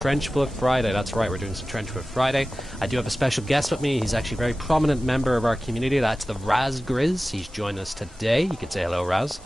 Trenchfoot Friday. That's right, we're doing some Trench Trenchfoot Friday. I do have a special guest with me. He's actually a very prominent member of our community. That's the Raz Grizz. He's joined us today. You could say hello, Raz.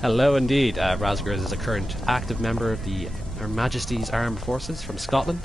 Hello, indeed. Uh, Raz Grizz is a current active member of the Her Majesty's Armed Forces from Scotland.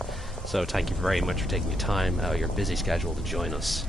So thank you very much for taking your time out of your busy schedule to join us.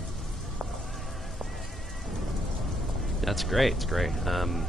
That's great. It's great. Um,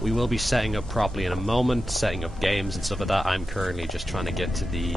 we will be setting up properly in a moment, setting up games and stuff like that. I'm currently just trying to get to the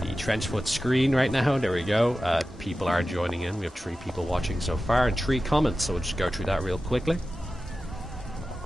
the Trenchfoot screen right now. There we go. Uh, people are joining in. We have three people watching so far and three comments, so we'll just go through that real quickly.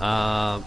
Uh,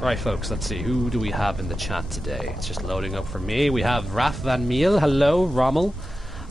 right, folks, let's see. Who do we have in the chat today? It's just loading up for me. We have Raf Van Meel. Hello, Rommel.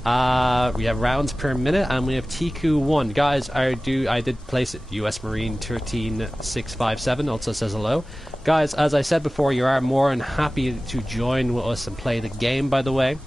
Uh, we have rounds per minute, and we have TQ one. Guys, I do I did place it. U.S. Marine thirteen six five seven also says hello. Guys, as I said before, you are more than happy to join with us and play the game. By the way,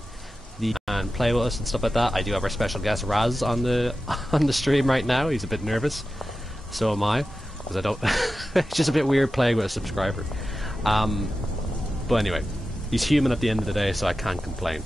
the and play with us and stuff like that. I do have our special guest Raz on the on the stream right now. He's a bit nervous. So am I, because I don't. it's just a bit weird playing with a subscriber. Um, but anyway, he's human at the end of the day, so I can't complain.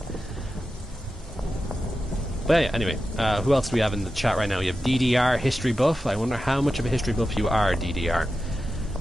But yeah, anyway, uh, who else do we have in the chat right now? We have DDR History Buff. I wonder how much of a history buff you are, DDR.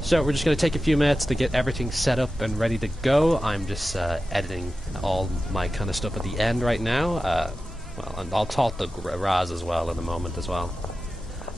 So we're just going to take a few minutes to get everything set up and ready to go. I'm just uh, editing all my kind of stuff at the end right now. Uh, well, and I'll talk to Raz as well in a moment as well.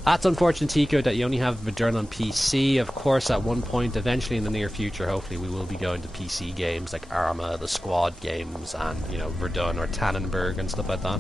That's unfortunate, Tico, that you only have Verdun on PC. Of course, at one point, eventually in the near future, hopefully, we will be going to PC games like Arma, the Squad games, and you know Verdun or Tannenberg and stuff like that.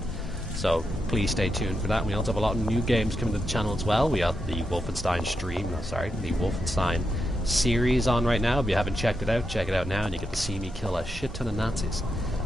So please stay tuned for that. We also have a lot of new games coming to the channel as well. We have the Wolfenstein stream, no, sorry, the Wolfenstein series on right now. If you haven't checked it out, check it out now, and you get to see me kill a shit ton of Nazis,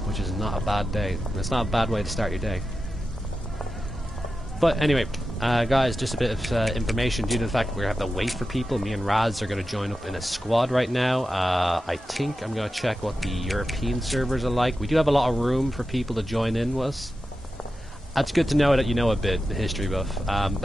which is not a bad day. It's not a bad way to start your day. But anyway, uh, guys, just a bit of uh, information due to the fact that we have to wait for people. Me and Raz are going to join up in a squad right now. Uh, I think I'm going to check what the European servers are like. We do have a lot of room for people to join in with us. That's good to know that you know a bit, the history buff. Um,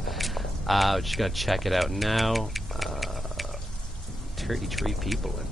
uh, just gonna check it out now. Uh, 33 people in.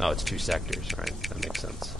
Oh, it's two sectors, right? That makes sense.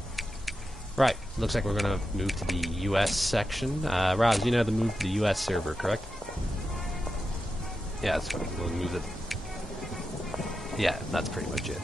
Right, looks like we're gonna move to the US section. Uh, Raz, you know the move to the US server, correct? Yeah, that's fine. We'll move it. Yeah, that's pretty much it.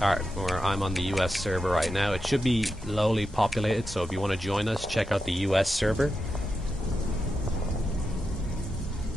Alright, where I'm on the US server right now. It should be lowly populated, so if you want to join us, check out the US server.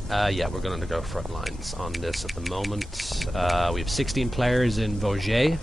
Uh, yeah, we're going to go front lines on this at the moment. Uh, we have 16 players in Vosges.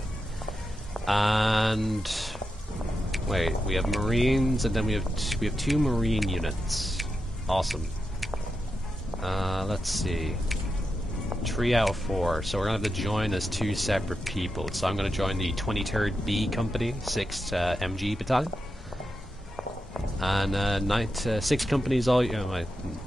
And... Wait, we have Marines, and then we have we have two Marine units. Awesome. Uh, let's see three out of four. So we're gonna have to join as two separate people. So I'm gonna join the 23rd B Company, 6th uh, MG Battalion, and uh, night, uh, six companies all. You know, my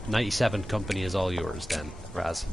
97th company is all yours then, Raz.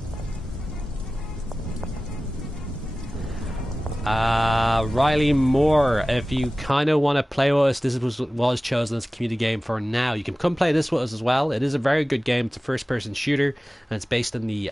Uh, Riley Moore, if you kind of want to play with us, this was, was chosen as a community game for now. You can come play this with us as well. It is a very good game. It's a first person shooter, and it's based in the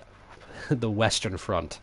the Western Front.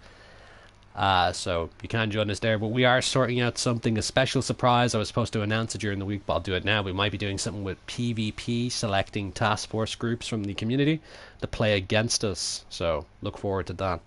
Uh, so you can join us there, but we are sorting out something, a special surprise. I was supposed to announce it during the week, but I'll do it now. We might be doing something with PvP, selecting task force groups from the community to play against us. So look forward to that.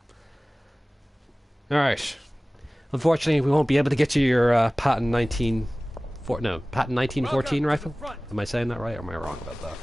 Alright. Unfortunately, we won't be able to get you your uh, Pattern 19... For, no, Pattern 1914 rifle? Am I saying that right, or am I wrong about that?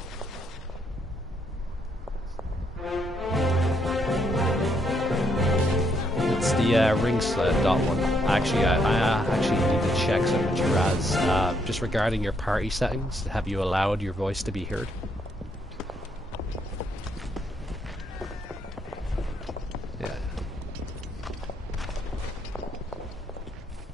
The uh, ring sled dot one. Actually, I, I uh, actually need to check some with Raz. Uh, just regarding your party settings, have you allowed your voice to be heard? Yeah.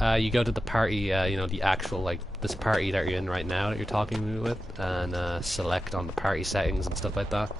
Uh, you go to the party, uh, you know, the actual, like, this party that you're in right now that you're talking with, and uh, select on the party settings and stuff like that.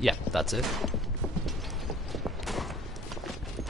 Yeah, that's it.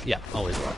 Yeah, always right.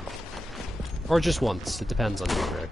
Or just once, it depends on your rig.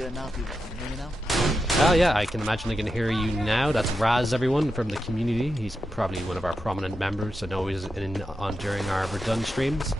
doing now? People can hear me now? Oh yeah, I can imagine they can hear you now. That's Raz, everyone from the community. He's probably one of our prominent members, so know he's in on during our Verdun streams.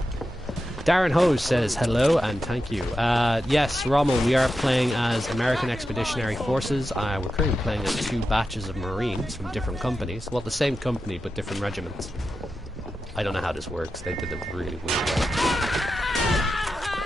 Darren Hose says hello and thank you. Uh, yes, Rommel, we are playing as American Expeditionary Forces. Uh, we're currently playing as two batches of Marines from different companies. Well, the same company, but different regiments. I don't know how this works. They did it really weird.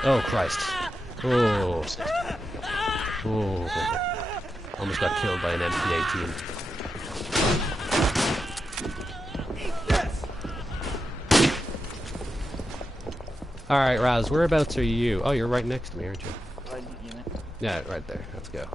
Oh, Christ. Oh. Oh. Almost got killed by an MP-18. Alright, Raz, whereabouts are you? Oh, you're right next to me, aren't you? Yeah, right there. Let's go.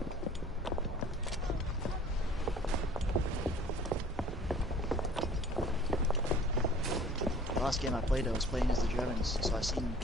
The last game I played, I was playing as the Germans, so I seen,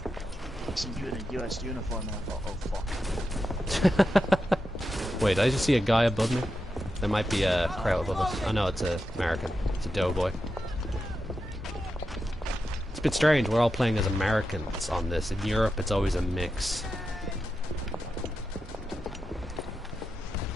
I seen you in a US uniform, and I thought, oh fuck. Wait, I just see a guy above me. There might be a crowd above us. Oh no, it's a American. It's a doughboy. It's bit strange. We're all playing as Americans on this. In Europe, it's always a mix.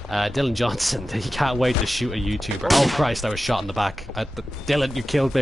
Uh, Dylan Johnson, he can't wait to shoot a YouTuber. Oh Christ, I was shot in the back. Uh, th- Dylan, you killed me.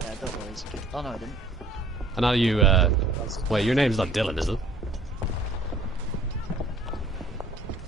Yeah, don't worry. Oh no, I didn't. And know you, uh, wait, your name's not Dylan, is it?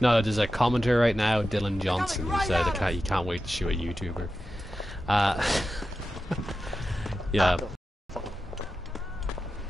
No, there's a commenter right now, Dylan Johnson, who said can't, he can't wait to shoot a YouTuber. Uh, yeah.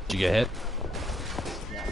Did you get hit? Yeah.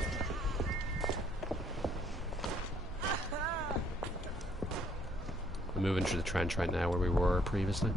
We're moving through the trench right now where we were previously.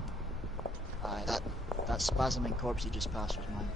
Aye, that that spasming corpse you just passed was mine.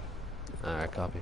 Alright, copy.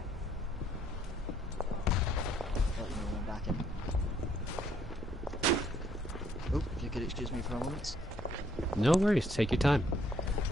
Let you know back in. Oh, if you could excuse me for a moment. No worries, take your time.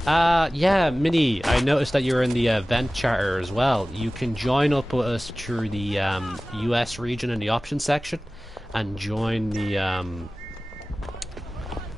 Uh, yeah, Mini, I noticed that you're in the event charter as well. You can join up with us through the um, US region in the options section and join the. Um,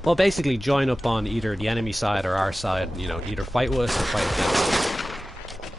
well, basically, join up on either the enemy side or our side. You know, either fight with us or fight against us.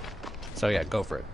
So, yeah, go for it.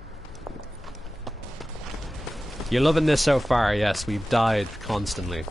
You're loving this so far, yes. We've died constantly.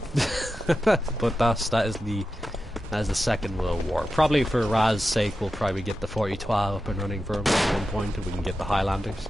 but that's, that is the as the Second World War. Probably for Raz's sake, we'll probably get the 4012 up and running for him at one point, and we can get the Highlanders.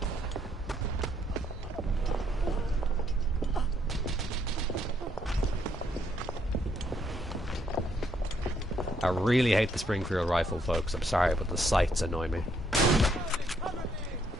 I really hate the Springfield rifle, folks. I'm sorry, but the sights annoy me.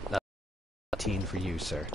That's a teen for you, sir.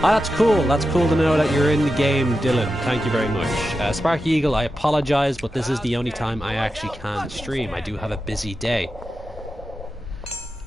Ah, that's cool. That's cool to know that you're in the game, Dylan. Thank you very much. Uh, Spark Eagle, I apologize, but this is the only time I actually can stream. I do have a busy day.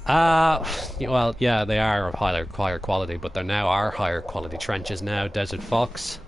Uh, well, yeah, they are of higher, higher quality, but they're now our higher quality trenches now. Desert Fox,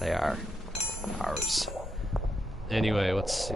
they are ours. Anyway, let's see.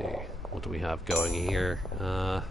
What do we have going here? Uh,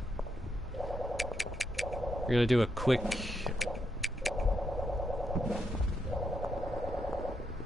we're gonna do a quick.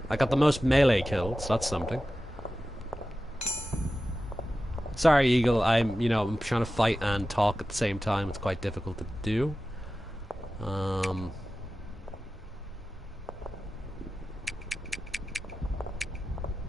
I got the most melee kills. That's something. Sorry, Eagle. I'm, you know, I'm trying to fight and talk at the same time. It's quite difficult to do. Um.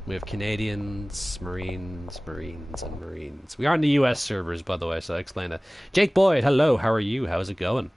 We have Canadians, Marines, Marines, and Marines. We are on the US servers, by the way, so I explained that. Jake Boyd, hello, how are you? How's it going?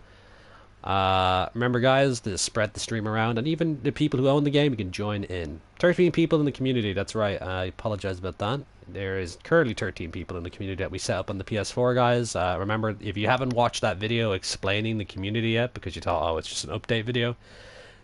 Uh, remember, guys, to spread the stream around, and even the people who own the game, you can join in. 13 people in the community, that's right. I apologize about that. There is currently 13 people in the community that we set up on the PS4, guys. Uh, remember, if you haven't watched that video explaining the community yet, because you thought, oh, it's just an update video,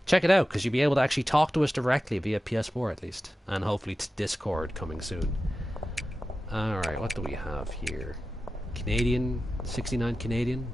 check it out because you'll be able to actually talk to us directly via PS4 at least, and hopefully to Discord coming soon. All right, what do we have here? Canadian, 69 Canadian,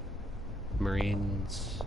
Marines.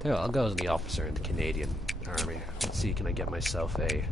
Tell you what, I'll go as the officer in the Canadian Army. Let's see, can I get myself a...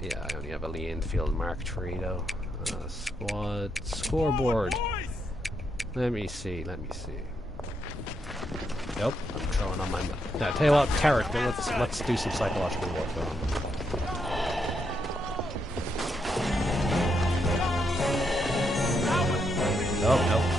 Yeah, I only have a Lee Enfield Mark III, though. Uh, squad... Scoreboard! Let me see, let me see. Nope, I'm throwing on my... No, tell you what, character, let's, let's do some psychological warfare. Oh, Nope.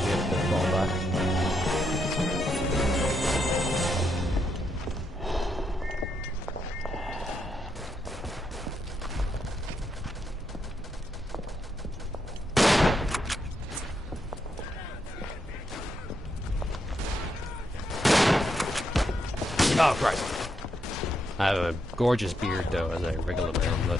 I have a gorgeous beard, though, as I wriggle around, but...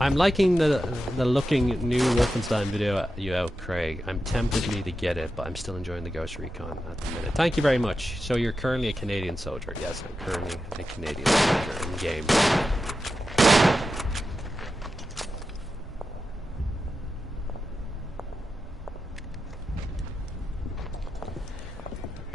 I'm liking the the looking new Wolfenstein video you out, Craig. I'm tempted me to get it, but I'm still enjoying the Ghost Recon at the minute. Thank you very much. So you're currently a Canadian soldier. Yes, I'm currently a Canadian soldier in game.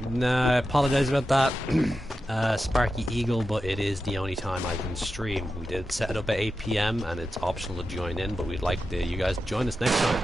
Nah, I apologize about that. uh, Sparky Eagle, but it is the only time I can stream. We did set it up at 8 p.m. and it's optional to join in, but we'd like you guys to join us next time.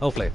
Hopefully.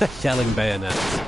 Yelling bayonets.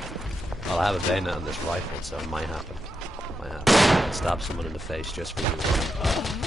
I'll have a bayonet on this rifle, so it might happen. It might happen. I'll Stab someone in the face just for you.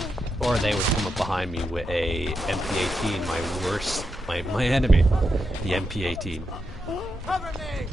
Or they would come up behind me with a MP18, my worst, my, my enemy, the MP18. Cover me!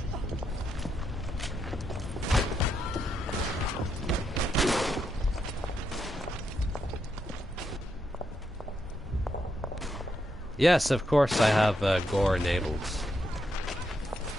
Yes, of course I have uh, gore enabled.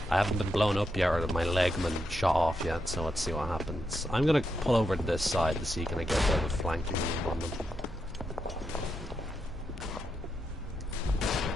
I haven't been blown up yet or my leg been shot off yet, so let's see what happens. I'm gonna pull over to this side to see can I get a bit of flanking on them.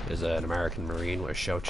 There's an American Marine with a show.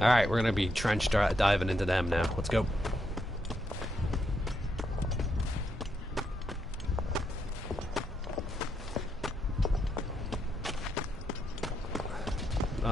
Alright, we're gonna be trench diving into them now. Let's go.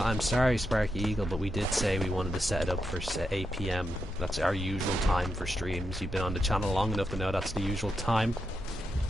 I'm sorry, Sparky Eagle, but we did say we wanted to set it up for 8 p.m. That's our usual time for streams. You've been on the channel long enough to know that's the usual time.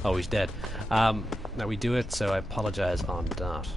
Oh, he's dead. Um, now we do it, so I apologize on that.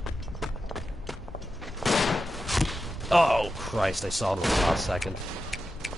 Oh, Christ, I saw it in the last second.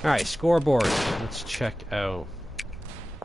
Alright, scoreboard. Let's check out...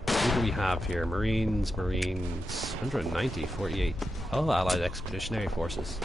Who do we have here? Marines, Marines... 190, 48. Oh, Allied Expeditionary Forces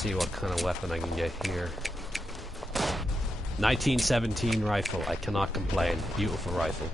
see what kind of weapon I can get here. 1917 rifle. I cannot complain. Beautiful rifle.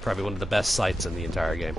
Probably one of the best sights in the entire game.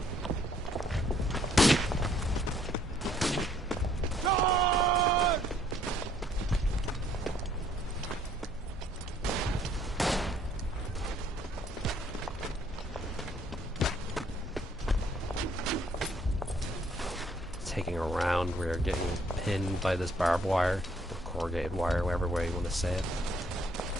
By this barbed wire, or corrugated wire, whatever way you want to say it.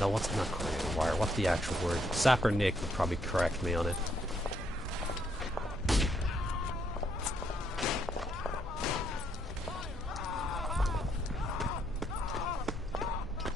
No, what's not corrugated wire? What's the actual word? Sapper Nick would probably correct me on it.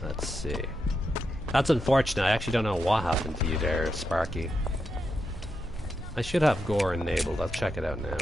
Let's see. That's unfortunate. I actually don't know what happened to you there, Sparky. I should have Gore enabled. I'll check it out now.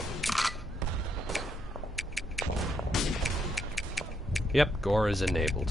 Yep, Gore is enabled.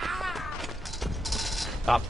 Ah. Up.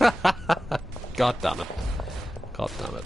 God damn it. God damn it.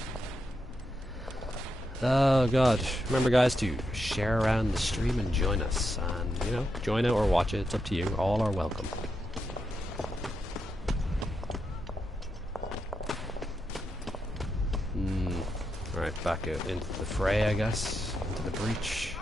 Oh god. Remember guys to share around the stream and join us. And, you know, join it or watch it. It's up to you. All are welcome. Hmm. Alright, back out into the fray, I guess. Into the breach.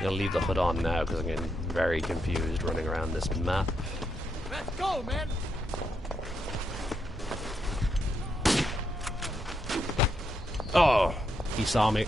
I'll leave the hood on now because I'm getting very confused running around this map. Saw me.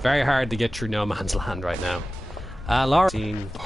Very hard to get through no man's land right now. Uh, Laura,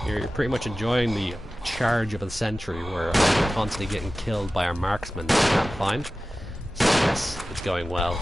you're pretty much enjoying the charge of the century where I'm constantly getting killed by our marksmen that I can't find. So yes, it's going well.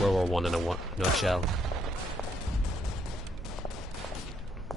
World War One in a nutshell.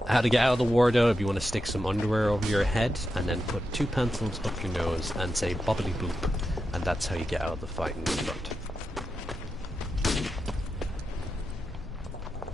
How to get out of the war though, if you want to stick some underwear over your head and then put two pencils up your nose and say bobbly boop and that's how you get out of the fighting front.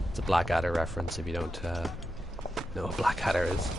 It's a Blackadder reference if you don't uh, know what Blackadder is.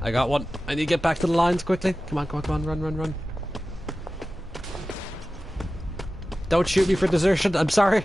I got one. I need to get back to the lines quickly. Come on, come on, come on, run, run, run. Don't shoot me for desertion, I'm sorry.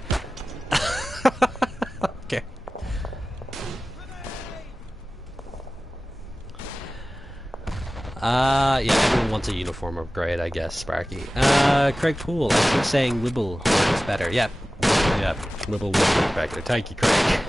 Uh, yeah, everyone wants a uniform upgrade, I guess, Sparky. Uh, Craig Poole, I keep saying Wibble works better. Yep. Yep. Wibble would work better. Thank you, Craig.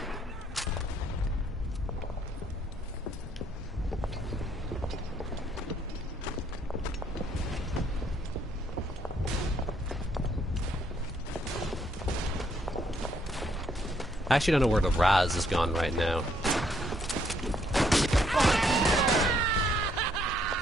I actually don't know where the Raz is gone right now.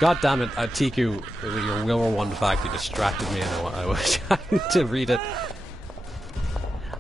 God damn it, uh, Tiku, your Will One fact, you distracted me and I, I was trying to read it.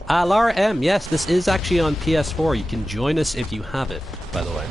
Uh, Lara M, yes, this is actually on PS4. You can join us if you have it, by the way.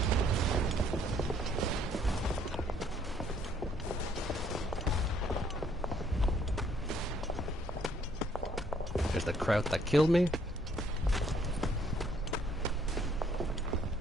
There's the Kraut that killed me.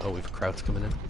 Oh, we've Krauts coming in.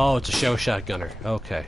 Oh, it's a Chauchat gunner. Okay.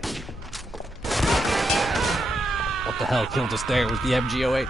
What the hell killed us there? It was the MG08.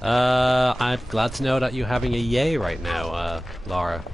Uh, I'm glad to know that you're having a yay right now, uh, Laura.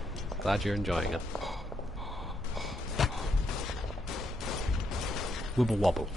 Glad you're enjoying it. Wibble wobble.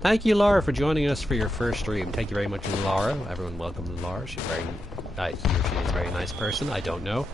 Thank you, Laura, for joining us for your first stream. Thank you very much, Laura. Everyone, welcome Laura. She's very, he she is a very nice person. I don't know.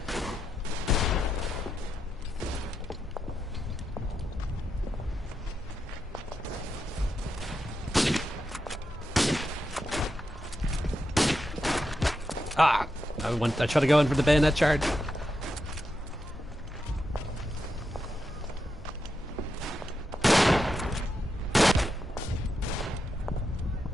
Ah! I went. I tried to go in for the bayonet charge.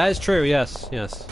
That is true, yes, yes.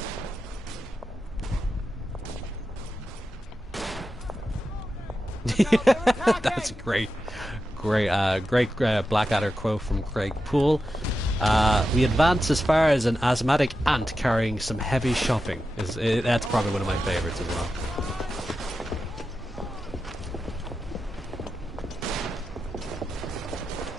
That's great. Great, uh, great uh, Blackadder quote from Craig Poole. Uh, we advance as far as an asthmatic ant carrying some heavy shopping. Is it, That's probably one of my favorites as well.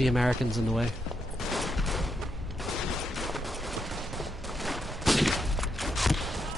Bloody Americans in the way.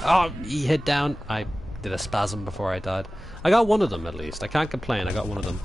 Oh, he hit down. I did a spasm before I died. I got one of them at least. I can't complain. I got one of them.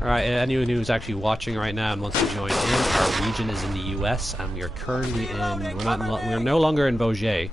Alright, anyone who's actually watching right now and wants to join in, our region is in the US and we are currently in, we're, not, we're no longer in Vosges.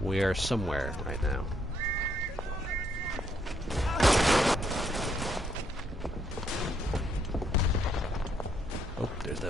We are somewhere right now.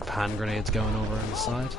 The hand grenades going over on the side.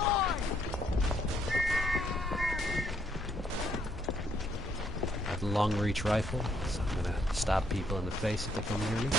I have a long reach rifle, so I'm gonna stab people in the face if they come near me.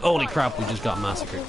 Holy crap, we just got massacred.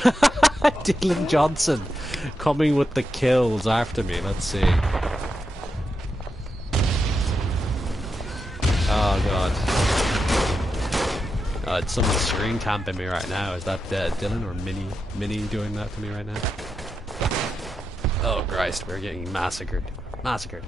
Dylan Johnson coming with the kills after me, let's see. Oh god. Someone screen camping me right now. Is that uh, Dylan or Mini? Minnie doing that to me right now? Oh Christ, we're getting massacred. Massacred.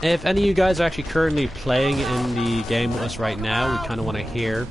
If any of you guys are actually currently playing in the game with us right now, we kind of want to hear.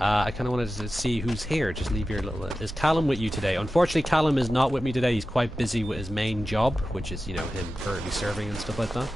Uh, I kind of wanted to see who's here. Just leave your little. Is Callum with you today? Unfortunately, Callum is not with me today. He's quite busy with his main job, which is you know him currently serving and stuff like that.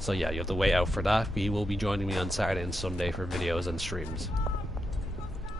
So yeah, you have to wait out for that. He will be joining me on Saturday and Sunday for videos and streams,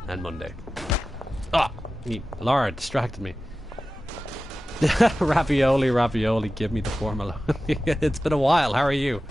and Monday. Ah, he, Laura distracted me. ravioli, ravioli, give me the formula. it's been a while. How are you?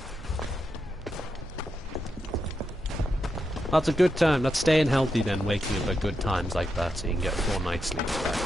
That's a good time. That's staying healthy then, waking up at good times like that so you can get four night's sleep back.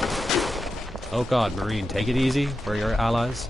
Oh god, Marine, take it easy for your allies.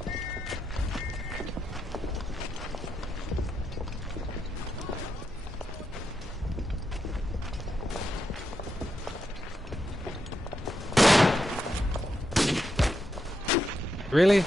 Really?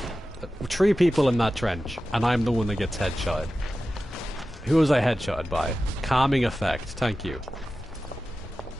Three people in that trench, and I'm the one that gets headshot. Who was I headshot by? Calming effect, thank you.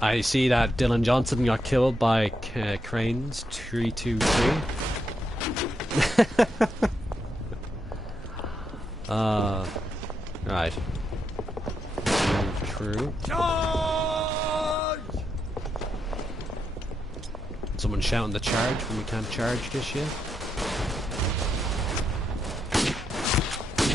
I see that Dylan Johnson got killed by uh, Cranes 323. uh, right. True. Charge! Someone shouting the charge when we can't charge this yet.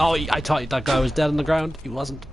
Oh, I thought that guy was dead on the ground. He wasn't.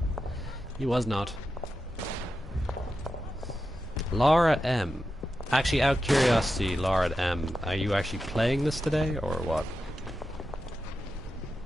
He was not. Laura M. Actually, out of curiosity, Laura M, are you actually playing this today, or what?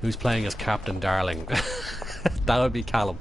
Who's playing as Captain Darling? that would be Callum.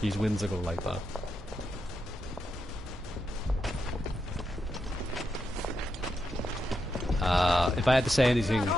He's whimsical like that. Uh, if I had to say anything...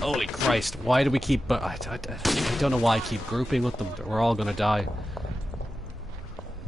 Holy Christ, why do we keep... I, I, I don't know why I keep grouping with them. We're all gonna die.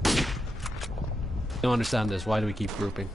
I don't understand this. Why do we keep grouping?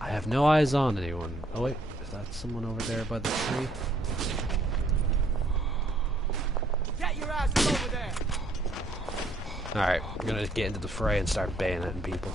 I have no eyes on anyone. Oh wait, is that someone over there by the tree? Get your asses over there! Alright, we're gonna get into the fray and start bayoneting people.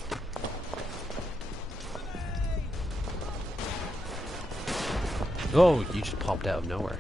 Oh, you just popped out of nowhere.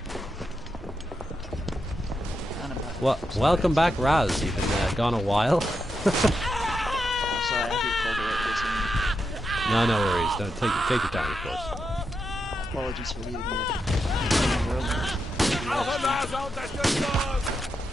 I'm. Well, welcome back, Raz. You've been uh, gone a while. Oh, sorry, I keep called it this no, no worries. Don't take take your time, of course. apologies for leaving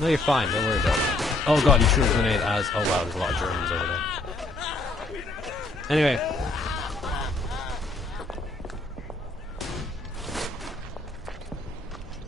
No, you're fine. Don't worry about it. Oh god, you threw a grenade as. Oh wow, there's a lot of Germans over there. Anyway,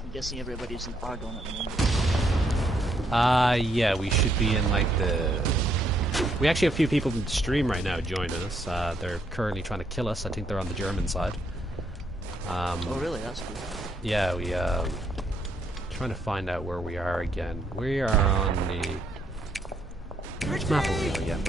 I'm guessing everybody's in Argonne at the moment. uh, yeah, we should be in like the. We actually have a few people in the stream right now joining us. Uh, they're currently trying to kill us. I think they're on the German side. Um, Oh, really? That's cool. Yeah, we um trying to find out where we are again. We are on the which map are we on again?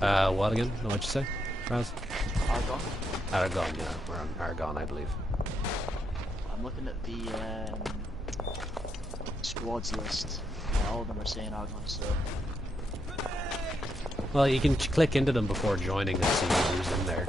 Uh what again? No, what'd you say? Raz? Argonne? Aragon, yeah. We're on Aragon, I believe. I'm looking at the um, squads list. and All of them are saying Argonne, so Well you can click into them before joining and see who's in there.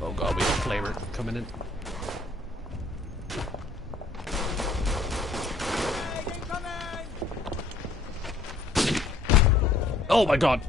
Oh god, we have a flamer coming in. Oh my god!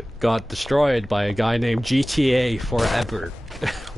Got destroyed by a guy named GTA Forever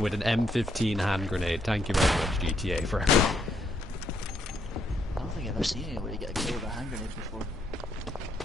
with an M15 hand grenade. Thank you very much, GTA Forever. I don't think I've ever seen anybody get killed with a hand grenade before.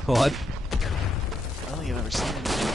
What? I don't think I've ever seen anybody.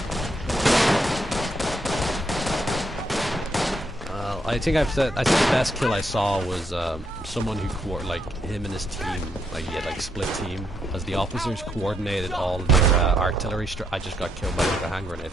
Uh, I think I've said. I think the best kill I saw was um, someone who co- like him and his team, like he had like split team as the officers coordinated all of their uh, artillery. Str- I just got killed by like, a hand grenade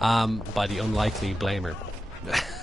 um, by the unlikely blamer.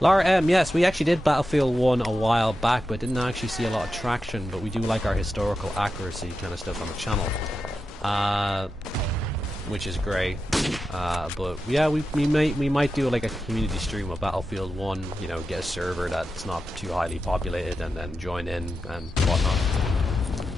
Laura M, yes, we actually did Battlefield 1 a while back, but didn't actually see a lot of traction, but we do like our historical accuracy kind of stuff on the channel. Uh, which is great. Uh, but yeah, we, we might we might do like a community stream of Battlefield 1, you know, get a server that's not too highly populated and then join in and whatnot.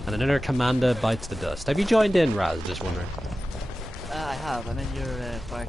And another commander bites the dust. Have you joined in, Raz? Just wondering. Uh, I have. I'm in your uh, now.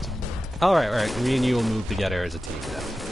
All right, all right. Me and you will move together as a team then.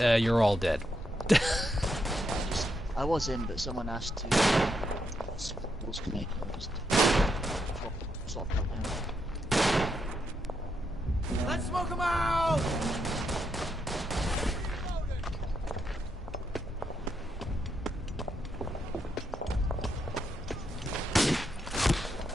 No worries. Uh, you're all dead. I was in, but someone asked to was connect. Just swap, swapped up now. Let's smoke them out!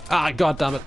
Ah, god damn it!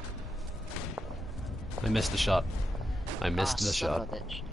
I missed the shot. I missed ah, the son shot.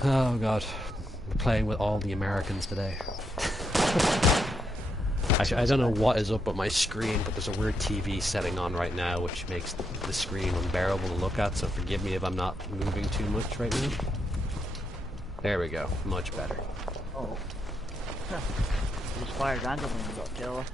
Of a bitch. Oh god. We're playing with all the Americans today. Actually, I don't know what is up with my screen, but there's a weird TV setting on right now which makes the screen unbearable to look at, so forgive me if I'm not moving too much right now. There we go. Much better. Oh. I just fired randomly and got killed.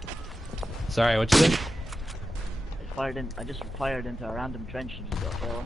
Sorry, what you say? I fired in. I just fired into a random trench and just got killed.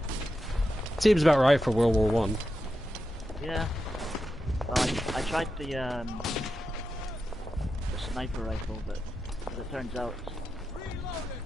Seems about right for World War One. Yeah. Well, I, I tried the um the sniper rifle, but as it turns out,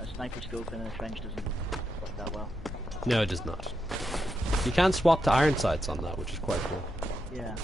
a sniper scope in a trench doesn't work that well. No, it does not. You can swap to iron sights on that, which is quite cool. Yeah.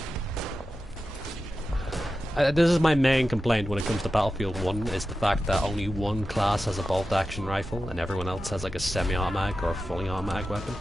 Uh, this is my main complaint when it comes to Battlefield 1, is the fact that only one class has a bolt-action rifle, and everyone else has like a semi-automatic or a fully automatic weapon.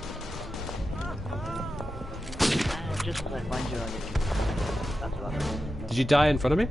Just as I find you, get you. That's what I mean. Did you die in front of me?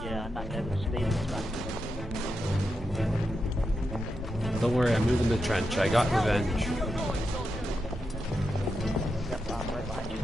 Yeah, I'm not the spade in this back. Don't worry, I'm moving the trench. I got revenge. Yep, I'm right behind you.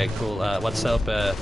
Okay, cool. Uh, what's up? Uh,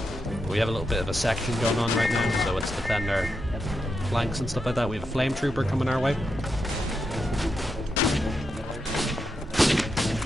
we have a little bit of a section going on right now, so let's defend our Yep. flanks and stuff like that. We have a flame trooper coming our way.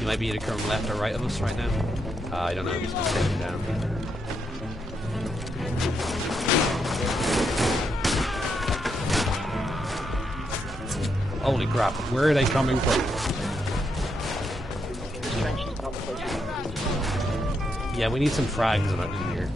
He might be either coming left or right of us right now. Uh, I don't know. He's just down. Holy crap! Where are they coming from? Yeah, we need some frags in here.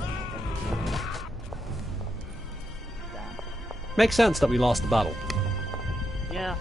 Makes sense that we lost the battle. Yeah.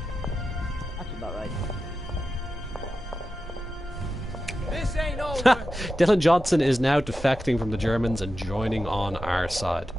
Dylan Johnson is now defecting from the Germans and joining on our side.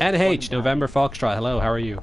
NH, November Foxtrot, hello, how are you?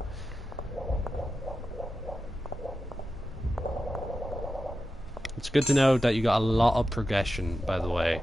It's good to know that you got a lot of progression, by the way.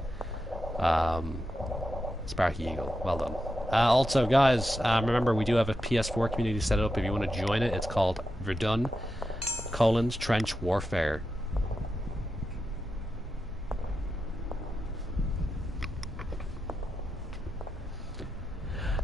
Um, Sparky Eagle, well done. Uh, also, guys, um, remember we do have a PS4 community set up. If you want to join it, it's called Verdun colons Trench Warfare.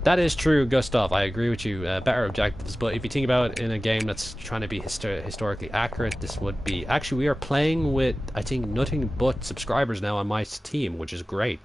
That is true, Gustav. I agree with you. Uh, better objectives, but if you think about it in a game that's trying to be histo- historically accurate, this would be. Actually, we are playing with, I think, nothing but subscribers now on my team, which is great.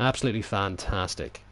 Absolutely fantastic.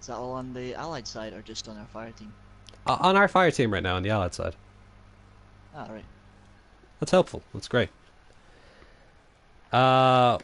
Is that all on the allied side or just on our fire team? Uh, on our fire team right now, on the Allied side. Alright. That's helpful. That's great. Uh,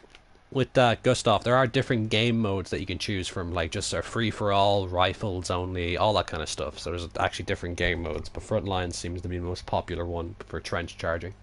with that, Gustav, there are different game modes that you can choose from, like just a free for all, rifles only, all that kind of stuff. So there's actually different game modes, but Frontline seems to be the most popular one for trench charging.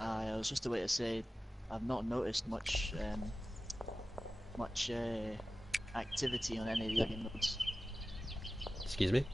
I was just a way to say, I've not noticed much, um, much uh, activity on any of the other game modes. Excuse me?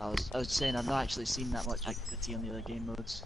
I was, I was saying I've not actually seen that much activity on the other game modes.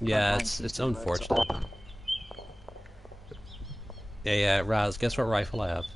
Yeah, it's it's uh, unfortunate. Yeah, yeah, Raz, guess what rifle I have?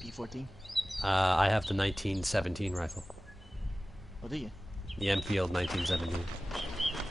P14. Uh, I have the 1917 rifle. Oh, do you? The Enfield 1917.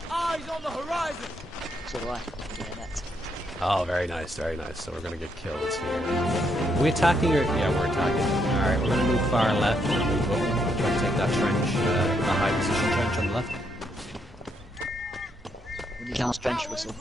Eyes on the horizon. So do I. Bayonet. Oh, very nice, very nice. So we're gonna get killed here. Are we attacking or yeah, we're attacking. All right, we're gonna move far left and move up. We'll try to take that trench, uh, the high position trench on the left. When you cast trench whistle.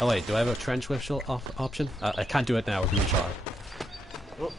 Will be shot. Oh wait, do I have a trench whistle op- option? Uh, I can't do it now. We're being shot. Oh,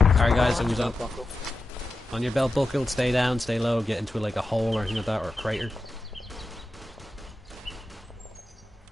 All right, guys, it was on on your belt buckle. Stay down, stay low, get into like a hole or anything like that, or a crater.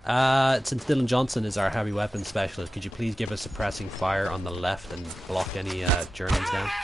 Uh, since Dylan Johnson is our heavy weapons specialist, could you please give us suppressing fire on the left and block any uh, Germans down?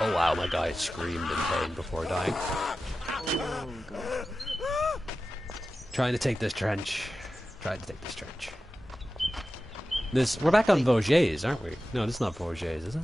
Oh wow, my guy screamed in pain before dying. Oh god. Trying to take this trench. Trying to take this trench. This we're back on Vosges, aren't we? No, this is not Vosges, is it?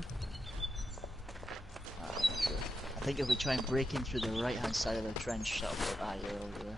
Uh, sure. I think if we try and break in through the right hand side of the trench, that'll put you're over there.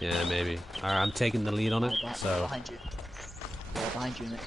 Yeah, maybe. Alright, I'm taking the lead on it. Behind- So, behind you. Yeah, behind you, Nick.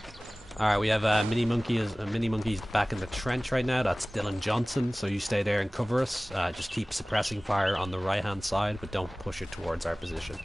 alright, we have uh, mini monkey is uh, mini monkey's back in the trench right now. That's Dylan Johnson. So you stay there and cover us. Uh, just keep suppressing fire on the right hand side, but don't push it towards our position.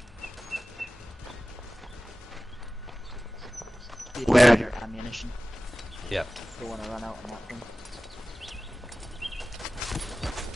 Be Where? your ammunition. Yep. Don't want to run out on that thing.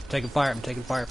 Taking fire. I'm taking fire.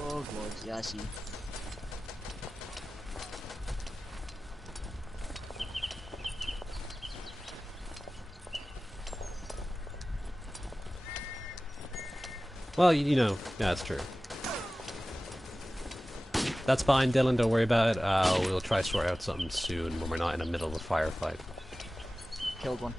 Oh god, yeah, I see. Well, you, you know, yeah, that's true. That's fine, Dylan. Don't worry about it. Uh, we'll try to sort out something soon when we're not in the middle of a firefight. Killed one.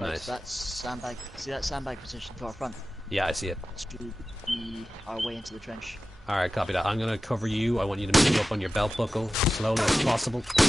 Nice. That's sandbag. See that sandbag position to our front? Yeah, I see it. Should be our way into the trench. All right, copy that. I'm gonna cover you. I want you to move up on your belt buckle as slowly as possible. Where's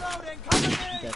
Reloading! Cover me! dead?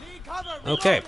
Need cover! Okay.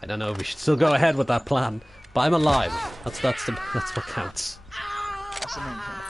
I don't know if we should still go ahead with that plan, but I'm alive. That's that's the that's what counts. That's the main thing.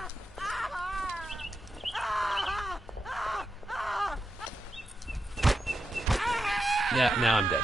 Yeah, now I'm dead.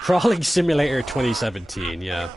Crawling Simulator 2017. Yeah.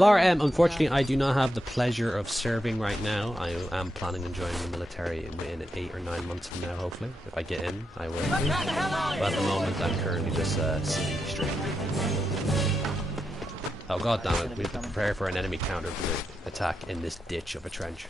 Laura M, unfortunately, I do not have the pleasure of serving right now. I am planning on joining the military in, in eight or nine months from now, hopefully. If I get in, I will. Where the hell are But at the moment, I'm currently just uh, sitting straight. Oh god damn it, we have to prepare for an enemy counter attack in this ditch of a trench.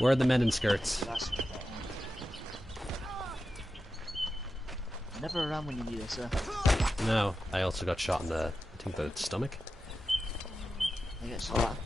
Where are the men in skirts? Never around when you need us, sir. No, I also got shot in the, I think the stomach. I get saw that.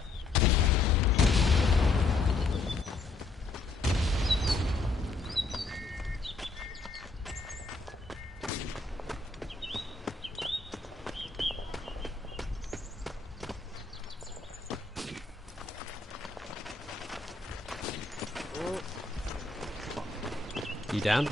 You down?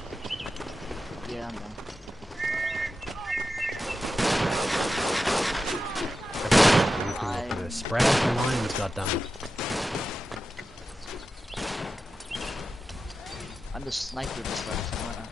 yeah, I'm done. I'm- Spread out the lines, goddammit. I'm the sniper this time, so aren't I?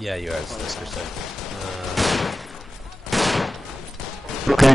Yeah, you are. That's Sniper fine. set. Okay.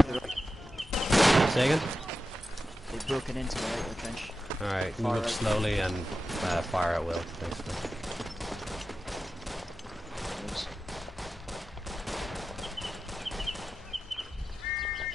Uh, say again? They've broken into the right the trench. Alright, Far move up right. slowly and uh, fire at will, basically.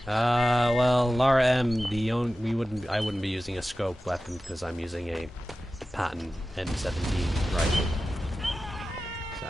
Uh, Laura M, the only, we wouldn't, I wouldn't be using a scope weapon because I'm using a Pattern N17 rifle. So,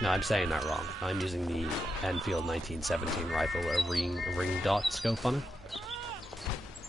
no, I'm saying that wrong. I'm using the Enfield 1917 rifle with a ring, ring dot scope on it,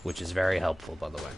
which is very helpful, by the way.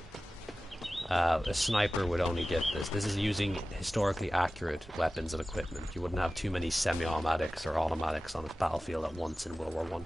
Uh, a sniper would only get this. This is using historically accurate weapons and equipment. You wouldn't have too many semi-automatics or automatics on a battlefield at once in World War One.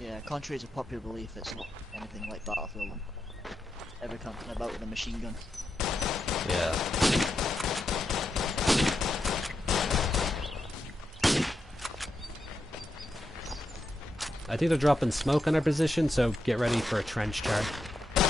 Yeah, contrary to popular belief, it's not anything like Battlefield 1. Every company about with a machine gun. Yeah. I think they're dropping smoke on our position, so get ready for a trench charge. Yeah,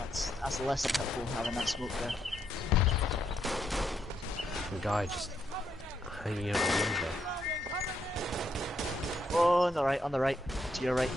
that's that's less than helpful having that smoke there. Some guy just hanging out the window. Oh, on the right, on the right, to your right.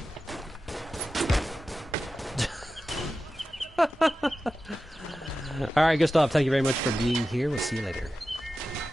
Alright, Gustav, thank you very much for being here. We'll see you later.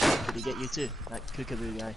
Did he get you too? That Kookaboo guy.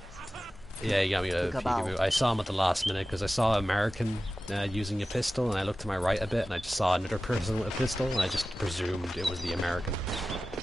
Yeah, you got me a Took peekaboo. I saw him at the last minute because I saw an American uh, using a pistol, and I looked to my right a bit, and I just saw another person with a pistol, and I just presumed it was the American.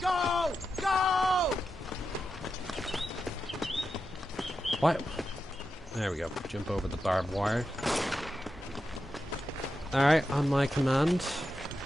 Go! Go! What? There we go. Jump over the barbed wire. Alright, on my command.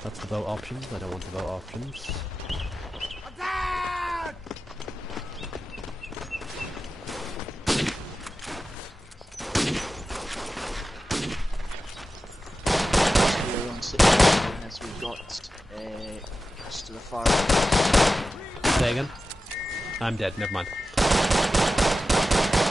That's the vote options. I don't want the vote options. Attack! We're on situation as we've got uh, gas to the. Say again? I'm dead, never mind. As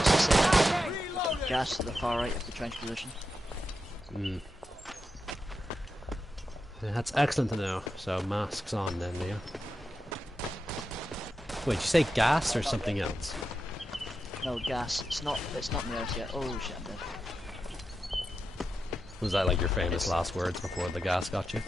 I said, Reloading! gas to the far right of the trench position. Mm. That's excellent to know. So masks on then, yeah. Wait, did you say gas or something else? No gas. It's not. It's not near us yet. Oh shit! Was that like your famous It's- last words before the gas got you?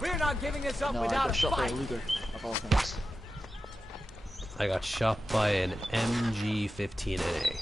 We're not giving this up No, I without got a shot by a! Luger of all things. I got shot by an MG15NA.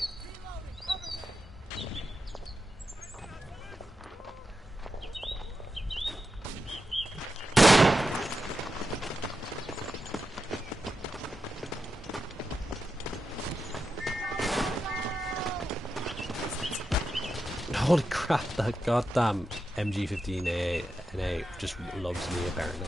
Holy crap, that goddamn MG15A NA just loves me apparently.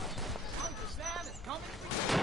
Understand it's coming for you.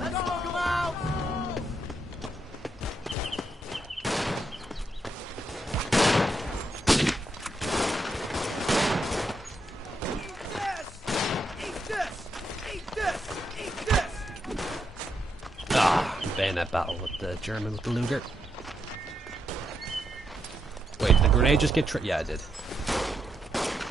Let's smoke 'em out! Eat this! Eat this! Eat this! Eat this! Battle with the German with the Luger. Wait, the grenade just get tri- Yeah, I did.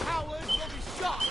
Cowards will be shot!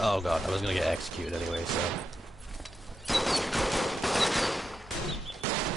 Oh god, I was gonna get executed anyway, so.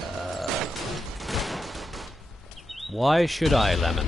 Uh, why should I, Lemon?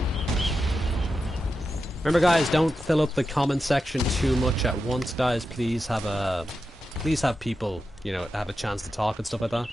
Remember guys, don't fill up the comment section too much at once, guys. Please have a... Please have people, you know, have a chance to talk and stuff like that.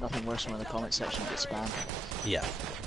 Nothing worse than when the comment section gets spammed. Yeah.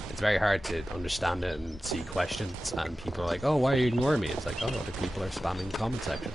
It's very hard to understand it and see questions, and people are like, oh, why are you ignoring me? It's like, oh, other people are spamming the comment section.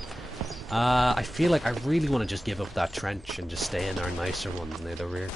Uh, I feel like I really want to just give up that trench and just stay in our nicer ones near the rear.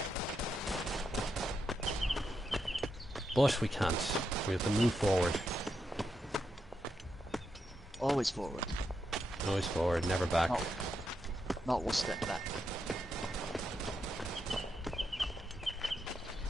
But we can't. We have to move forward. Always forward. Always forward, never back. Not, not one step back.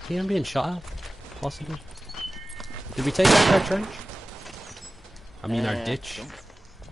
He am being shot at? Possibly. Did we take out our trench? I mean, our Uh, ditch? Don't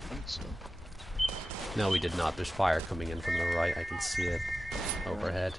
think so. No, we did not. There's fire coming in from the right. I can see it overhead.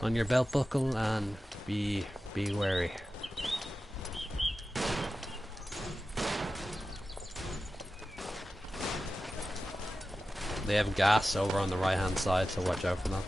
On your belt buckle and be be wary. They have gas over on the right hand side, so watch out for that.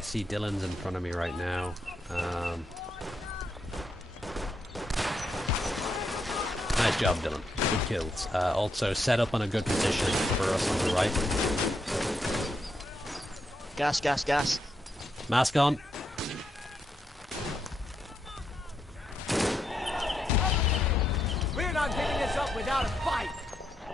I see Dylan's in front of me right now. Um, nice job, Dylan. Good kills. Uh, also, set up on a good position for us on the right. Gas, gas, gas. Mask on.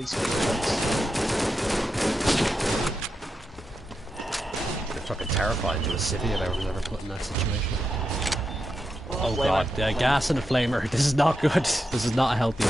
Least They're fucking terrifying to a city if I was ever put in that situation. Oh god, uh, gas and a flamer. This is not good. This is not a healthy.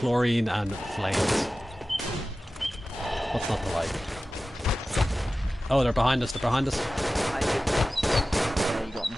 Chlorine and flames. What's not to like? Oh, they're behind us. They're behind us. I did. Yeah, you got me.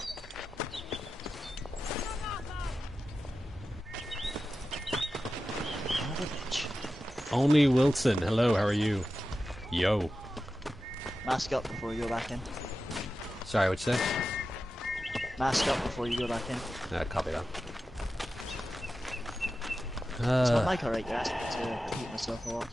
Another bitch. Only Wilson. Hello, how are you? Yo. Mask up before you go back in. Sorry, what'd you say? Mask up before you go back in. Yeah, copy that. It's not Uh, like alright, you're asking me to repeat myself a lot.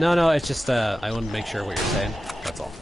no, no, it's just uh, I want to make sure what you're saying. That's all.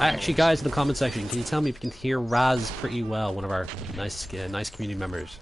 Actually, guys, in the comment section, can you tell me if you can hear Raz pretty well? One of our nice, uh, nice community members.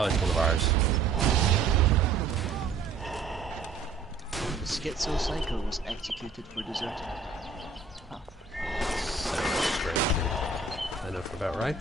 Oh, it's one of ours. The schizo psycho was executed for deserting. Sounds strange. I know for about right.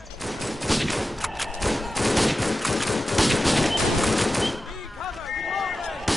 Be cover, reloading!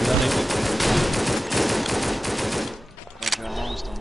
Reloading. Roger, I'm almost done.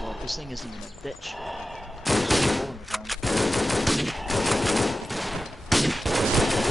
Well, this thing isn't in a ditch. It's just a hole in the ground.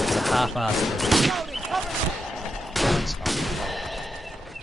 It's a half-assed version. Reloading, cover me! It's not.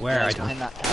Where? I It's don't. behind that uh,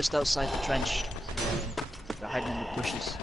just outside the trench. Uh, they're hiding in the bushes.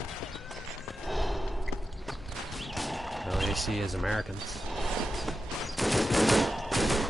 All you see is Americans.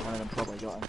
One of them probably got him.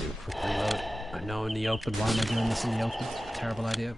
Do a quick reload. I know in the open. Why am I doing this in the open? Terrible idea.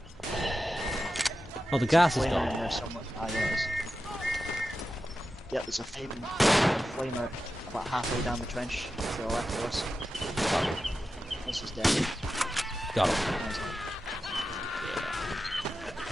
Oh, the gas is Flamer in gone. there somewhere. Ah, yeah, it is. Yep, there's a flaming flamer about halfway down the trench to the left of us. This is dead. Got him.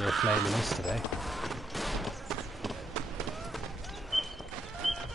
No flame in us today.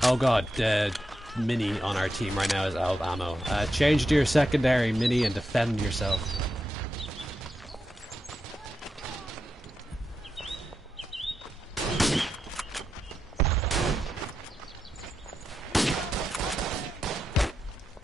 Oh god, uh, Mini on our team right now is out of ammo. Uh, change to your secondary, Mini, and defend yourself.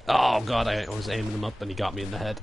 Oh god, I was aiming him up and he got me in the head.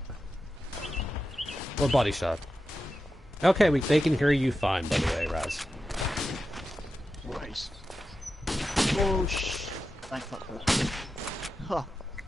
Or body shot. Okay, we, they can hear you fine, by the way, Raz. Worries. Oh sh! Thank fuck for. Huh.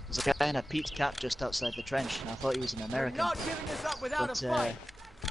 There's a guy in a peak cap just outside the trench, and I thought he was an We're American. not giving this up without But, a uh, fight!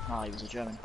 no, he was a German.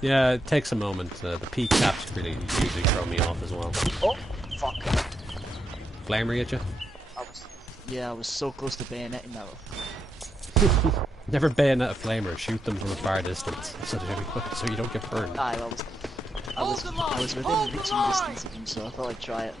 Yeah, it takes a moment. Uh, the peak caps really usually throw me off as well. Oh, fuck. Flamer at you? I was, yeah, I was so close to bayoneting that. Never bayonet a flamer. Shoot them from a far distance, so, so you don't get burned. Aye, I was, I was! I was within Hold reaching distance of him, so I thought I'd try it.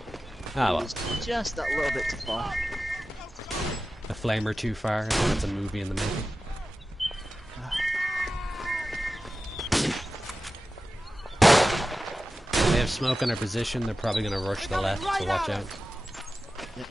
Ah It well, just that little bit too far. a flamer too far. That's a movie in the making. They have smoke on their position. They're probably going to rush the left, so watch out. Yep,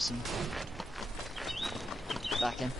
Back in.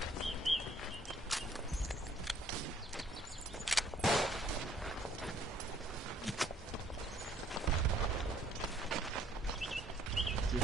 Yeah.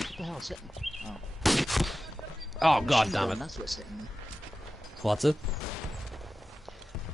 What the hell is hitting? Oh. Oh god damn it! That's what's hitting me. What's it?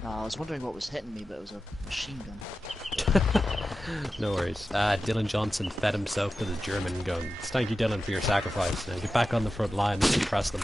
No, I was wondering what was hitting me, but it was a machine gun. No worries. Uh, Dylan Johnson fed himself to the German guns. Thank you, Dylan, for your sacrifice. Now get back on the front line and suppress them.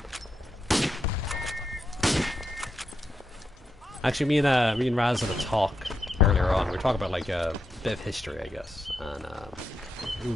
Actually, me and uh, me and Raz had a talk earlier on. We were talking about like a bit of history, I guess. And um,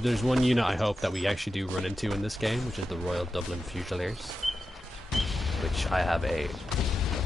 there's one unit I hope that we actually do run into in this game, which is the Royal Dublin Fusiliers, which I have a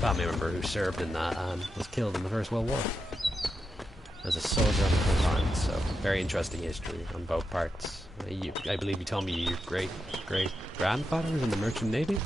family member who served in that and was killed in the First World War as a soldier on the front line. So very interesting history on both parts. You, I believe you told me your great great grandfather was in the Merchant Navy.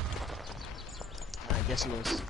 I guess he was.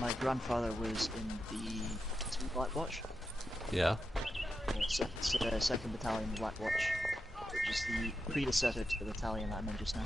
My grandfather was in the Black Watch, Yeah. se- se- uh, second battalion Black Watch, which is the predecessor to the battalion that I'm in just now.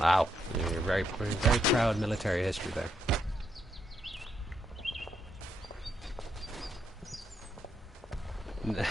Wow. You're very very, proud military history there.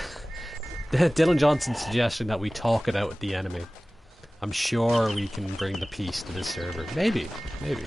Dylan Johnson's suggestion that we talk it out with the enemy. I'm sure we can bring the peace to this server. Maybe. Maybe.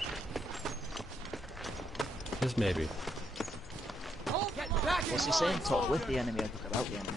Just maybe. Get back in What's he saying? Talk with the enemy, I talk about the enemy.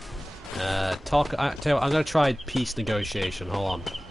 Uh, talk. I, tell you what, I'm gonna try peace negotiation. Hold on.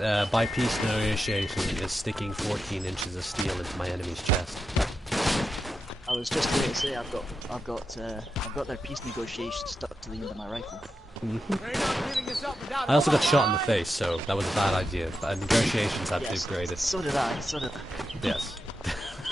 Uh, by peace negotiation is sticking 14 inches of steel into my enemy's chest. I was just going to say I've got I've got uh, I've got their peace negotiation stuck to the end of my rifle. We're not giving this up without I also got shot in the face, so that was a bad idea. But negotiations had to Yes, be graded. so did I. So did I. Yes.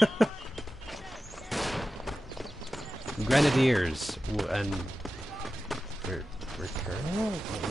Grenadiers and Re-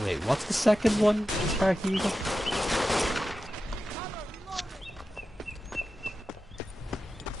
Wait, what's the second one? Sparky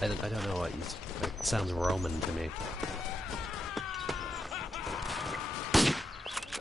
I don't, I don't know what he's. It sounds Roman to me.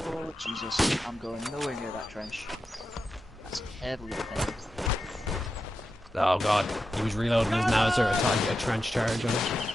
Oh Jesus, I'm going nowhere near that trench. That's heavily defended. Oh god, he was reloading his Mauser to target a trench charge on it.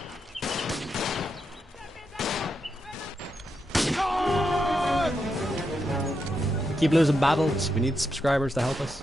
Keep losing battles. We need subscribers to help us.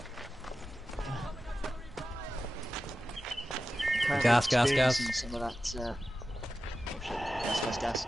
Gas, gas, gas. Some of that. Uh... Oh shit! Gas, gas, gas.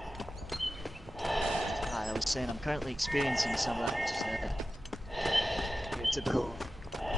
I was saying I'm currently experiencing some of that. Uh, typical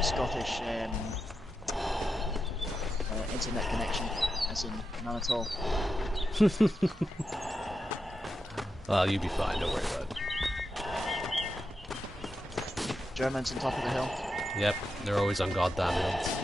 Scottish um, uh, internet connection, as in none at all. Well, you'll be fine. Don't worry about it. Germans on top of the hill. Yep, they're always on goddamn hills.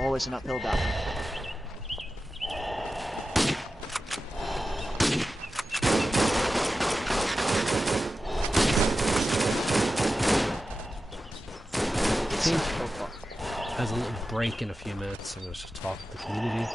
Always an uphill battle. Has a little break in a few minutes. I'm going to just talk to the community,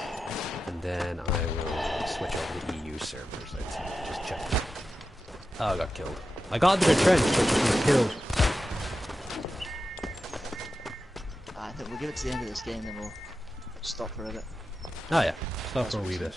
and then I will switch over to EU servers. I. Just check. Oh, I got killed. I got into the trench, but I was killed. Give it to the end of this game, then we'll stop for a bit. Oh yeah, stop for a wee bit.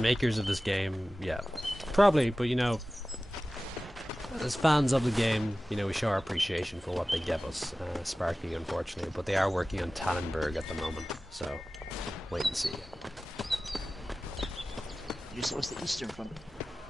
Makers of this game, yeah, probably, but you know, as fans of the game, you know, we show our appreciation for what they give us. Uh, Sparky, unfortunately, but they are working on Tannenberg at the moment, so wait and see. You said what's the Eastern Front?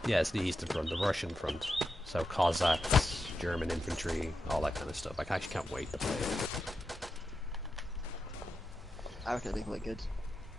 Yeah, it's the Eastern Front, the Russian Front. So Cossacks, German infantry, all that kind of stuff. I actually can't wait to play it. I reckon it'll be quite good.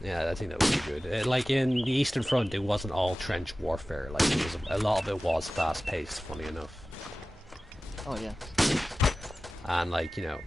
Yeah, I think that would be good. Uh, like in the Eastern Front, it wasn't all trench warfare. Like it was a lot of it was fast paced. Funny enough, Oh yeah. and like you know,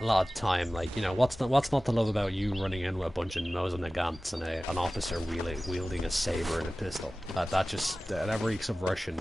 a lot of time. Like you know, what's not what's not to love about you running in with a bunch of Mosin-Nagants and a, an officer wielding wielding a saber and a pistol? That that just uh, that reeks of Russian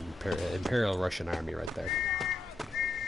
Imperial Russian army right there.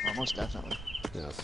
Well, most definitely. Yes.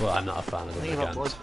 Well, I'm not a fan of The the thing about Nagant.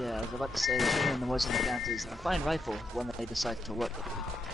Yeah, I was about to say the thing in the Nagant is a fine rifle when they decide to work with it.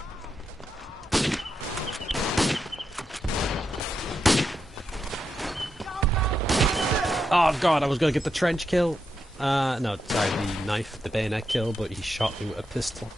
Oh god, I was gonna get the trench kill. Uh, no, sorry, the knife, the bayonet kill, but he shot me with a pistol.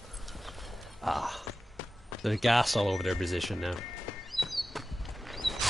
Ah. There's gas all over their position now.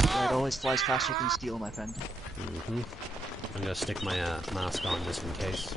It always flies faster than steel, my friend. hmm I'm gonna stick my uh, mask on just in case.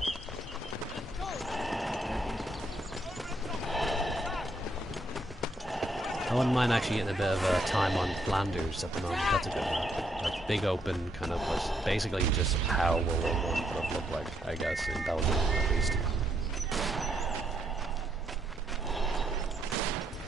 I wouldn't mind actually getting a bit of uh, time on Flanders at the moment. That's a good one. Like big open kind of was basically just how World War One would have looked like, I guess, in Belgium at least.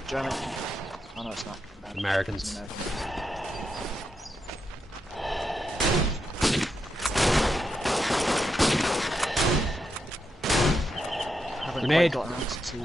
German. Oh no, it's not. Bad. Americans. It's American. Grenade. quite gotten around to.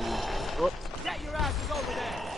Oh, Get your asses over there!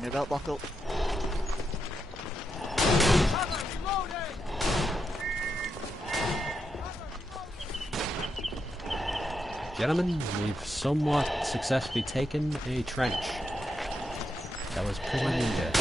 On your belt buckle. Gentlemen, we've somewhat successfully taken a trench. That was pretty ninja.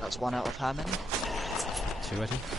That's one out of how many? Two, I think.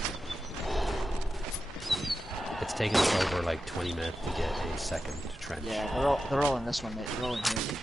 It's taken us over like 20 minutes to get a second trench. Yeah, they're all they're all in this one, mate. They're all in here.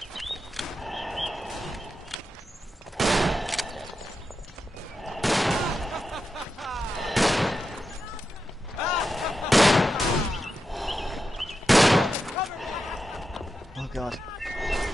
Oh god.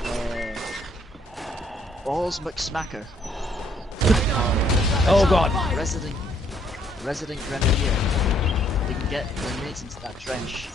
Uh, Balls McSmacker. Oh god! Resident resident grenadier. Get grenades into that trench.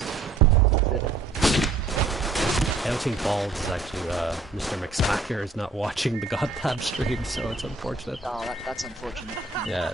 I don't think Balls is actually, uh, Mr. McSmacker is not watching the Godtab stream, so it's unfortunate. Oh, that, that's unfortunate. Yeah.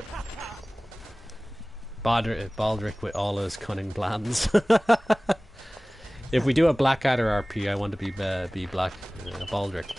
Baldric, Baldric with all his cunning plans. if we do a Blackadder RP, I want to be uh, be Black uh, Baldric.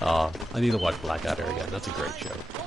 oh, I need to watch Blackadder again. That's a great show.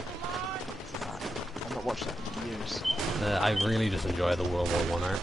Not watched that in years. Uh, I really just enjoy the World War One art.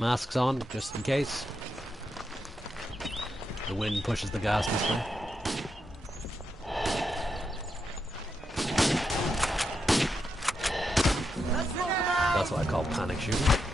Masks on, just in case. The wind pushes the gas this way. That's what I call panic shooting.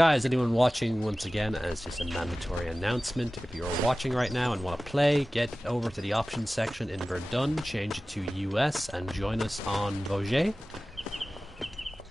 Guys, anyone watching once again, as just a mandatory announcement, if you're watching right now and want to play, get over to the options section in Verdun, change it to US, and join us on Vosges.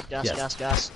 Gas, Yes. gas, gas.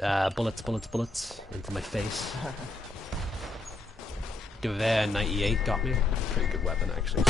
Uh, bullets, bullets, bullets into my face. Gewehr 98 got me. Pretty good weapon, actually.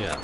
Yeah.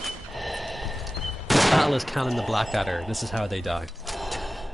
This is Cannon the Blackadder. This is how they die.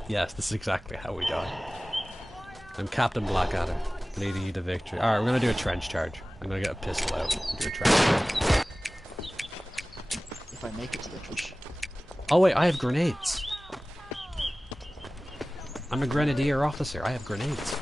Yes, this is exactly how we die. I'm Captain Blackadder, leading you to victory. Alright, we're gonna do a trench charge. I'm gonna get a pistol out and do a trench charge. If I make it to the trench. Oh wait, I have grenades. I'm a grenadier officer. I have grenades.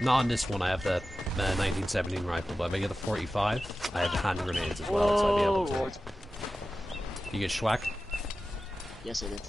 Not on this one. I have the uh, 1917 rifle, but if I get the 45, I have hand grenades as well, so I'll be able Whoa, to. You get schwack? Yes, I did.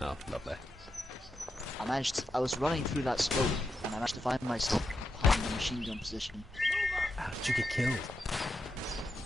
Oh, lovely. I managed. I was running through that scope, and I managed to find myself behind the machine gun position How did you get killed?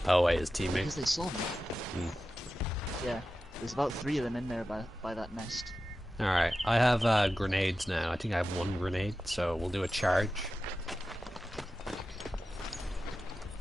Oh wait, his teammate. because they saw me. Hmm. Yeah, there's about three of them in there by by that nest. All right, I have uh, grenades now. I think I have one grenade, so we'll do a charge.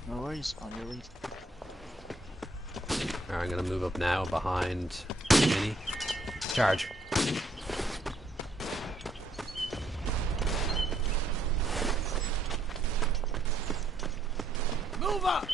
No worries, on your lead. All right, I'm gonna move up now behind Mini. Charge. Move up!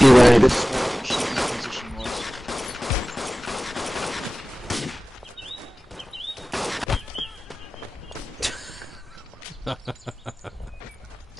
You ready to Where that machine gun position was.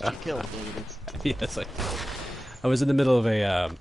Did you kill David? yes, I, I was in the middle of a, um,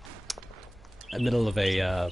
a middle of a uh,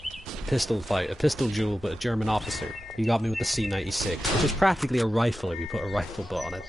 pistol fight, a pistol duel, but a German officer. He got me with the C96, which is practically a rifle if you put a rifle butt on it,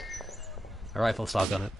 a rifle stock on it.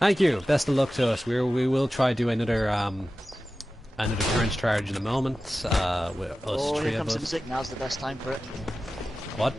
Thank you. Best of luck to us. We we will try do another um, another trench charge in a moment. Uh, with us Oh, here comes the us. music. Now's the best time for it. What?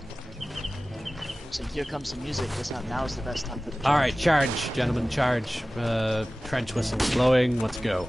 So here comes the music. This now now's the best time for the. All right, charge, gentlemen, charge. Uh, trench whistles blowing. Let's go.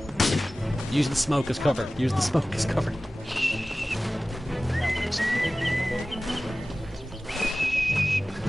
Use the smoke as cover. Use the smoke as cover.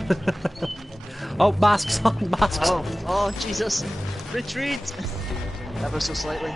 Oh, masks on, masks. Oh, oh, Jesus! Retreat! Ever so slightly.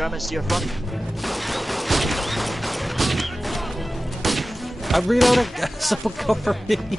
Germans to your front. I'm reloading. Someone cover me.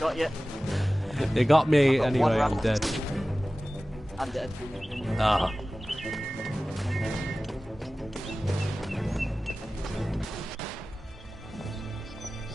Got you. They got me got anyway. I'm dead. I'm dead. Ah.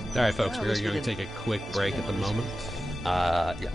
All right, folks, we're going to take a quick break at the moment. Uh, yeah,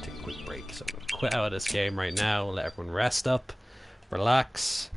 take a quick break. So I'm gonna quit out of this game right now. Let everyone rest up, relax,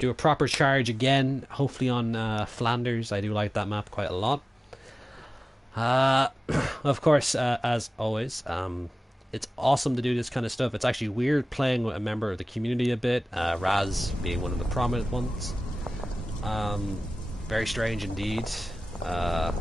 do a proper charge again. Hopefully on uh, Flanders. I do like that map quite a lot. Uh, of course, uh, as always, um, it's awesome to do this kind of stuff. It's actually weird playing with a member of the community a bit. Uh, Raz being one of the prominent ones. Um, very strange indeed. Uh,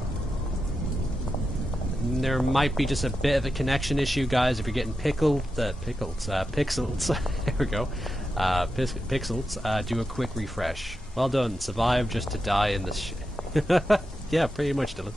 there might be just a bit of a connection issue, guys. If you're getting pickled, pickled, uh, pixels. there we go. Uh, Pix- Pixels, uh, do a quick refresh. Well done. Survive just to die in this yeah, pretty much, Dylan.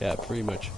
Yeah, pretty much.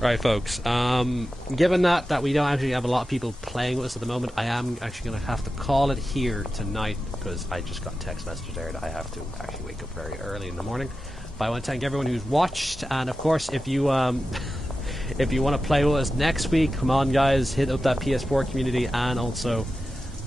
Right, folks. Um, given that that we don't actually have a lot of people playing with us at the moment, I am actually going to have to call it here tonight because I just got text messages there that I have to actually wake up very early in the morning. But I want to thank everyone who's watched, and of course, if you um, if you want to play with us next week, come on, guys, hit up that PS4 community, and also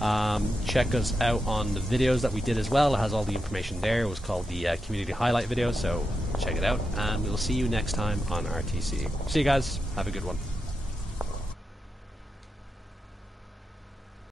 um, check us out on the videos that we did as well. It has all the information there. It was called the uh, community highlight video, so check it out. And we'll see you next time on RTC. See you guys. Have a good one.